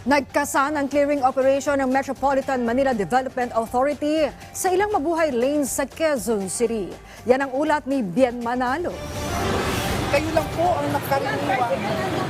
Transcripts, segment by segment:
Nagkasan ang clearing operation ng Metropolitan Manila Development Authority sa ilang mabuhay lanes sa Quezon City. Yan ang ulat ni Bien Manalo. Kayo lang po ang nakaraniwan.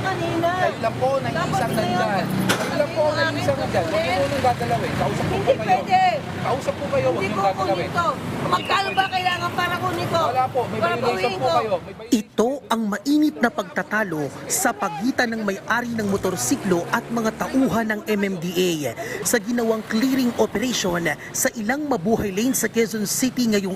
kanina. Kayo lang po na isang nandyan. Kayo lang po ang isang nandyan. Huwag niyo nung gagalawin. Kausap po Hindi po kayo. pwede. Kausap po kayo. Huwag Hindi niyo ko gagalawin. to. Magkano ba kailangan para kunin to? Wala po. May Para violation po ko. kayo. Ito ang mainit na pagtatalo sa pagitan ng may-ari ng motorsiklo at mga tauhan ng MMDA sa ginawang clearing operation sa ilang mabuhay lane sa Quezon City ngayong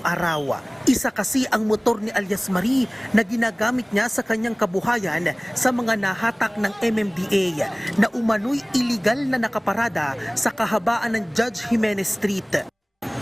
araw. Isa kasi ang motor ni Alias Marie na ginagamit niya sa kanyang kabuhayan sa mga nahatak ng MMDA na umano'y iligal na nakaparada sa kahabaan ng Judge Jimenez Street.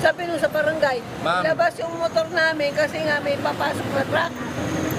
Sabi nung sa barangay, Ma'am. labas yung motor namin kasi nga may papasok na truck.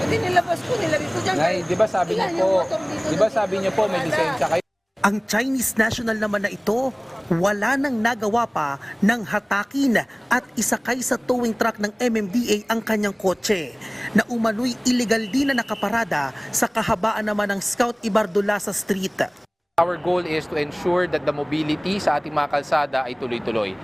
Hindi nilabas ko, nilagay ko dyan. Nay, di ba sabi niyo Ilan po, yung motor dito di ba na sabi niyo po may wala? lisensya kayo? Ang Chinese national naman na ito, wala nang nagawa pa ng hatakin at isakay sa towing truck ng MMDA ang kanyang kotse na umano'y illegal din na nakaparada sa kahabaan naman ng Scout Ibardulasa Street. Our goal is to ensure that the mobility sa ating mga kalsada ay tuloy-tuloy.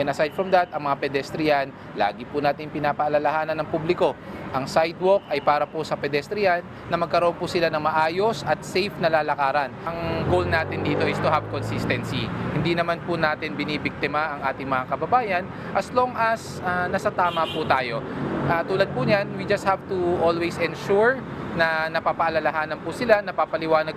And aside from that, ang mga pedestrian, lagi po natin pinapaalalahanan ng publiko. Ang sidewalk ay para po sa pedestrian na magkaroon po sila ng maayos at safe na lalakaran. Ang goal natin dito is to have consistency. Hindi naman po natin binibiktima ang ating mga kababayan as long as ah, nasa tama po tayo. Ah, tulad po niyan, we just have to always ensure na napapaalalahanan po sila, napapaliwanag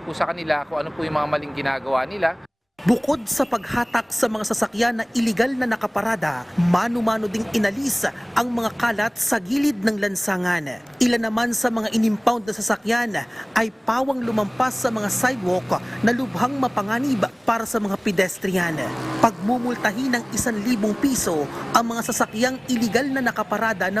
po sa kanila kung ano po yung mga maling ginagawa nila. Bukod sa paghatak sa mga sasakyan na iligal na nakaparada, mano-mano ding inalis ang mga kalat sa gilid ng lansangan. Ilan naman sa mga inimpound na sasakyan ay pawang lumampas sa mga sidewalk na lubhang mapanganib para sa mga pedestrian. Pagmumultahin ng 1,000 piso ang mga sasakyang iligal na nakaparada na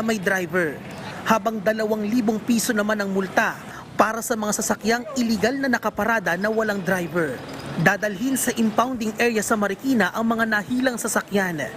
may driver. Habang 2,000 piso naman ang multa para sa mga sasakyang iligal na nakaparada na walang driver. Dadalhin sa impounding area sa Marikina ang mga nahilang sasakyan.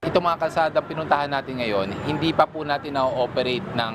Ito mga kalsada pinuntahan natin ngayon, hindi pa po natin na-operate ng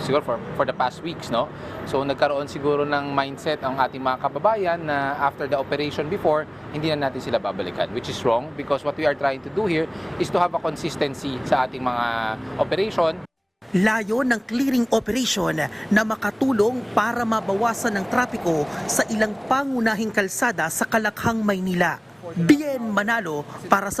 siguro for, for the past weeks, no? So nagkaroon siguro ng mindset ang ating mga kababayan na after the operation before, hindi na natin sila babalikan, which is wrong because what we are trying to do here is to have a consistency sa ating mga operation. Layo ng clearing operation na makatulong para mabawasan ng trapiko sa ilang pangunahing kalsada sa Kalakhang, Maynila. Bien Manalo para sa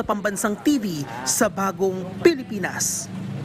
Pambansang TV sa Bagong Pilipinas.